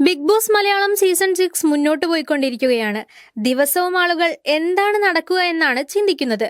Bigg Boss Malayalam season six മുന്നോട്ട് പോയിക്കൊണ്ടിരിക്കുകയാണ്. ദിവസവും ആളുകൾ എന്താണ് നടക്കുക എന്നാണ് ചിന്തിക്കുന്നത്.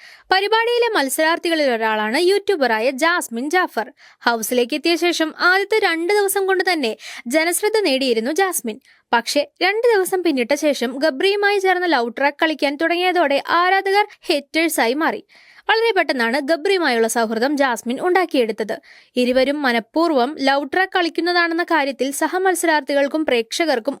പരിപാടിയിലെ മത്സരാർത്ഥികളിൽ ഒരാളാണ് യൂട്യൂബറായ ജാസ്മിൻ ജാഫർ. ഹൗസിലേക്ക് എത്തിയ ശേഷം ആദ്യത്തെ രണ്ട് ദിവസം കൊണ്ട് തന്നെ ജനശ്രദ്ധ നേടിയിരുന്നു ജാസ്മിൻ. പക്ഷേ രണ്ട് ദിവസം പിന്നിട്ട ശേഷം ഗബ്രിയുമായി ചേർന്ന് ലവ് ട്രാക്ക് കളിക്കാൻ തുടങ്ങിയതോടെ ആരാധകർ ഹെറ്റേഴ്സായി മാറി. വളരെ പെട്ടെന്നാണ് ഗബ്രിയുമായുള്ള സൗഹൃദം ജാസ്മിൻ ഉണ്ടാക്കിയെടുത്തത്. ഇരുവരും മനഃപൂർവം ലവ് ട്രാക്ക് കളിക്കുന്നതാണെന്ന കാര്യത്തിൽ സഹമത്സരാർത്ഥികൾക്കും പ്രേക്ഷകർക്കും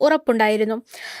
ഉറപ്പുണ്ടായിരുന്നു.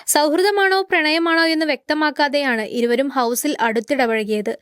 സൗഹൃദമാണോ പ്രണയമാണോ എന്ന് വ്യക്തമാക്കാതെയാണ് ഇരുവരും ഹൗസിൽ അടുത്തിടപഴകിയത്.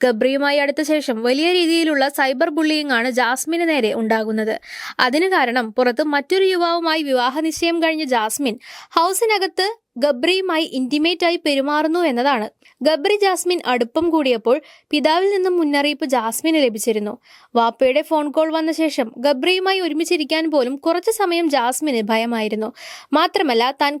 ഗബ്രിയുമായി അടുത്ത ശേഷം വലിയ രീതിയിലുള്ള സൈബർ ബുള്ളിയിങ് ആണ് ജാസ്മിന് നേരെ ഉണ്ടാകുന്നത്. അതിന് കാരണം പുറത്ത് മറ്റൊരു യുവാവുമായി വിവാഹ നിശ്ചയം കഴിഞ്ഞ ജാസ്മിൻ ഹൗസിനകത്ത് ഗബ്രിയുമായി ഇന്റിമേറ്റായി പെരുമാറുന്നു എന്നതാണ്. ഗബ്രി ജാസ്മിൻ അടുപ്പം കൂടിയപ്പോൾ പിതാവിൽ നിന്നും മുന്നറിയിപ്പ് ജാസ്മിന് ലഭിച്ചിരുന്നു. വാപ്പയുടെ ഫോൺ കോൾ വന്ന ശേഷം ഗബ്രിയുമായി ഒരുമിച്ചിരിക്കാൻ പോലും കുറച്ചു സമയം ജാസ്മിന് ഭയമായിരുന്നു. മാത്രമല്ല താൻ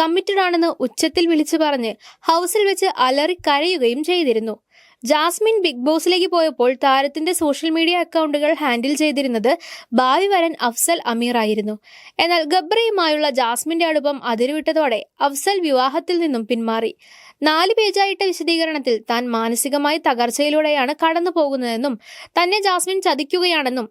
കമ്മിറ്റഡ് ആണെന്ന് ഉച്ചത്തിൽ വിളിച്ചു പറഞ്ഞ് ഹൗസിൽ വെച്ച് അലറി കരയുകയും ചെയ്തിരുന്നു. ജാസ്മിൻ ബിഗ് ബോസിലേക്ക് പോയപ്പോൾ താരത്തിന്റെ സോഷ്യൽ മീഡിയ അക്കൗണ്ടുകൾ ഹാൻഡിൽ ചെയ്തിരുന്നത് ഭാവി വരൻ അഫ്സൽ അമീർ ആയിരുന്നു. എന്നാൽ ഗബ്രയുമായുള്ള ജാസ്മിന്റെ അടുപ്പം അതിരുവിട്ടതോടെ അഫ്സൽ വിവാഹത്തിൽ നിന്നും പിന്മാറി. നാല് പേജായിട്ട വിശദീകരണത്തിൽ താൻ മാനസികമായി തകർച്ചയിലൂടെയാണ് കടന്നു പോകുന്നതെന്നും തന്നെ ജാസ്മിൻ ചതിക്കുകയാണെന്നും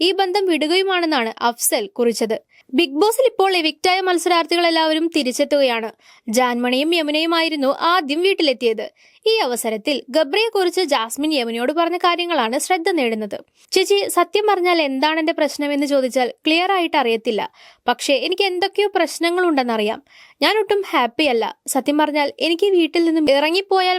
ഈ ബന്ധം വിടുകയുമാണെന്നാണ് അഫ്സൽ കുറിച്ചത്. ബിഗ് ബോസിൽ ഇപ്പോൾ എവിക്റ്റായ മത്സരാർത്ഥികൾ എല്ലാവരും തിരിച്ചെത്തുകയാണ്. ജാൻമണിയും യമുനയുമായിരുന്നു ആദ്യം വീട്ടിലെത്തിയത്. ഈ അവസരത്തിൽ ഗബ്രയെക്കുറിച്ച് ജാസ്മിൻ യമുനയോട് പറഞ്ഞ കാര്യങ്ങളാണ് ശ്രദ്ധ നേടുന്നത്. ചേച്ചി സത്യം പറഞ്ഞാൽ എന്താണ് എന്റെ പ്രശ്നമെന്ന് ചോദിച്ചാൽ ക്ലിയർ ആയിട്ട് അറിയത്തില്ല. പക്ഷേ എനിക്ക് എന്തൊക്കെയോ പ്രശ്നങ്ങളുണ്ടെന്നറിയാം. ഞാൻ ഒട്ടും ഹാപ്പി അല്ല. സത്യം പറഞ്ഞാൽ എനിക്ക് വീട്ടിൽ നിന്നും ഇറങ്ങിപ്പോയാൽ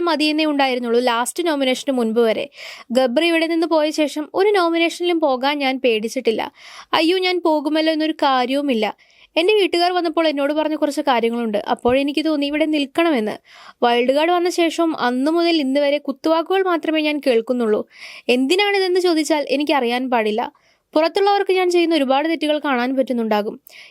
മതിയെന്നേ ഉണ്ടായിരുന്നുള്ളൂ ലാസ്റ്റ് നോമിനേഷന് മുൻപ് വരെ. ഗബ്രി ഇവിടെ നിന്ന് പോയ ശേഷം ഒരു നോമിനേഷനിലും പോകാൻ ഞാൻ പേടിച്ചിട്ടില്ല. അയ്യോ ഞാൻ പോകുമല്ലോ എന്നൊരു കാര്യവുമില്ല. എന്റെ വീട്ടുകാർ വന്നപ്പോൾ എന്നോട് പറഞ്ഞ കുറച്ച് കാര്യങ്ങളുണ്ട്. അപ്പോഴെനിക്ക് തോന്നി ഇവിടെ നിൽക്കണമെന്ന്. വൈൽഡ് കാർഡ് വന്ന ശേഷം അന്നു മുതൽ ഇന്ന് വരെ കുത്തുവാക്കുകൾ മാത്രമേ ഞാൻ കേൾക്കുന്നുള്ളൂ. എന്തിനാണിതെന്ന് ചോദിച്ചാൽ എനിക്കറിയാൻ പാടില്ല. പുറത്തുള്ളവർക്ക് ഞാൻ ചെയ്യുന്ന ഒരുപാട് തെറ്റുകൾ കാണാൻ പറ്റുന്നുണ്ടാകും.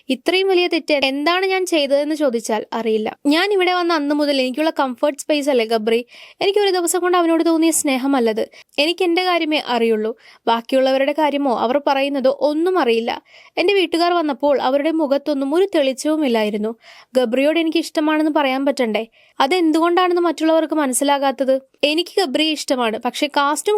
ഇത്രയും വലിയ തെറ്റ് എന്താണ് ഞാൻ ചെയ്തതെന്ന് ചോദിച്ചാൽ അറിയില്ല. ഞാൻ ഇവിടെ വന്ന അന്ന് മുതൽ എനിക്കുള്ള കംഫർട്ട് സ്പേസ് അല്ലേ ഗബ്രി? എനിക്ക് ഒരു ദിവസം കൊണ്ട് അവനോട് തോന്നിയ സ്നേഹമല്ലത് എനിക്ക് എന്റെ കാര്യമേ അറിയുള്ളൂ. ബാക്കിയുള്ളവരുടെ കാര്യമോ അവർ പറയുന്നതോ ഒന്നും അറിയില്ല. എന്റെ വീട്ടുകാർ വന്നപ്പോൾ അവരുടെ മുഖത്തൊന്നും ഒരു തെളിച്ചവുമില്ലായിരുന്നു ഗബ്രിയോട് എനിക്ക് ഇഷ്ടമാണെന്ന് പറയാൻ പറ്റണ്ടേ? അതെന്തുകൊണ്ടാണെന്ന് മറ്റുള്ളവർക്ക് മനസ്സിലാകാത്തത്? എനിക്ക് ഗബ്രിയെ ഇഷ്ടമാണ്. പക്ഷേ കാസ്റ്റും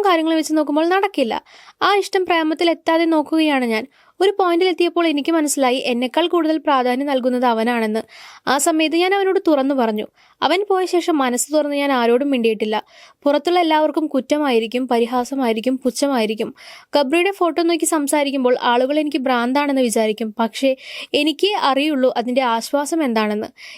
കാര്യങ്ങളും വെച്ച് നോക്കുമ്പോൾ നടക്കില്ല. ആ ഇഷ്ടം പ്രേമത്തിൽ എത്താതെ നോക്കുകയാണ് ഞാൻ. ഒരു പോയിന്റിൽ എത്തിയപ്പോൾ എനിക്ക് മനസ്സിലായി എന്നെക്കാൾ കൂടുതൽ പ്രാധാന്യം നൽകുന്നത് അവനാണെന്ന്. ആ സമയത്ത് ഞാൻ അവനോട് തുറന്നു പറഞ്ഞു. അവൻ പോയ ശേഷം മനസ്സ് തുറന്ന് ഞാൻ ആരോടും മിണ്ടിയിട്ടില്ല. പുറത്തുള്ള എല്ലാവർക്കും കുറ്റമായിരിക്കും പരിഹാസമായിരിക്കും പുച്ഛമായിരിക്കും. ഗബ്രിയുടെ ഫോട്ടോ നോക്കി സംസാരിക്കുമ്പോൾ ആളുകൾ എനിക്ക് ഭ്രാന്താണെന്ന് വിചാരിക്കും. പക്ഷേ എനിക്ക് അറിയുള്ളൂ അതിന്റെ ആശ്വാസം എന്താണെന്ന്.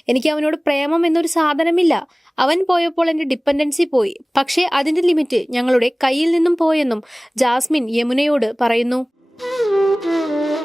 എനിക്ക് അവനോട് പ്രേമം എന്നൊരു സാധനമില്ല. അവൻ പോയപ്പോൾ എന്റെ ഡിപ്പെൻഡൻസി പോയി. പക്ഷേ അതിന്റെ ലിമിറ്റ് ഞങ്ങളുടെ കയ്യിൽ നിന്നും പോയെന്നും ജാസ്മിൻ യമുനയോട് പറയുന്നു.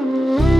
Música